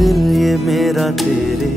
दिल ये मेरा तेरे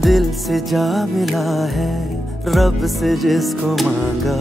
दिल से जा मिला है। रब से जिसको मांगा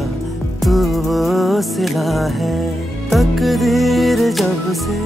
तू वो सिला है। तकदीर जब से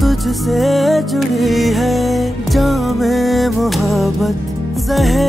तुझसे जुड़ी है। जामे मोहब्बत जहे